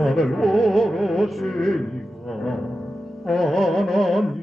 나를 원하시니가 하나님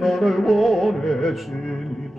나를 원하시니도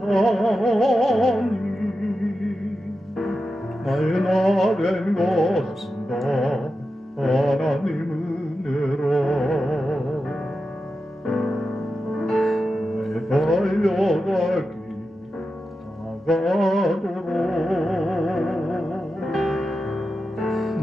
하나님 나의 나된 것은 다. 하나님 은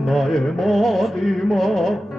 나의 마지막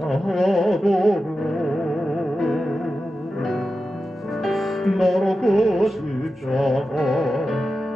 하도록. 나로 그 십자가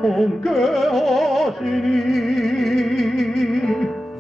함께 하시니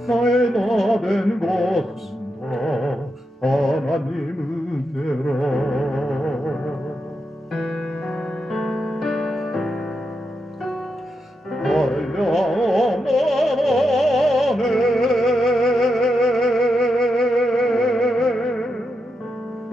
나의 나된 것은 다 하나님 은혜라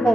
내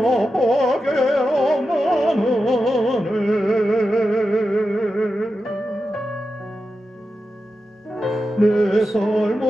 삶을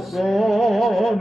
애워싸는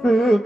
Te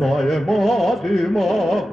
나의 마지막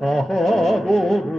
하도록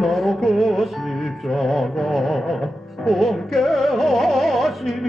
나로 그 십자가 함께 하시니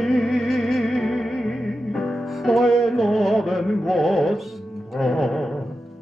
나의 나된 것은 다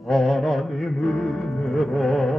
하나님 은혜라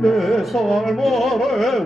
내 삶을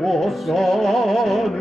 애워싸니.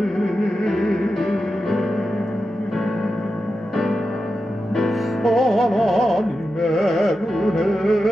하나님의 은혜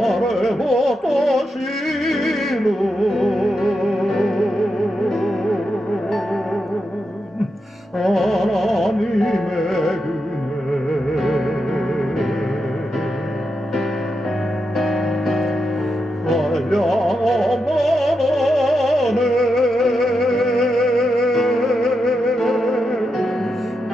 mare votacinum.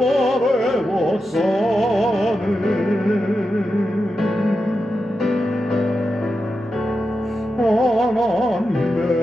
volevo sane Anan me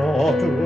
amati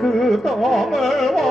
Come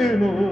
Bueno.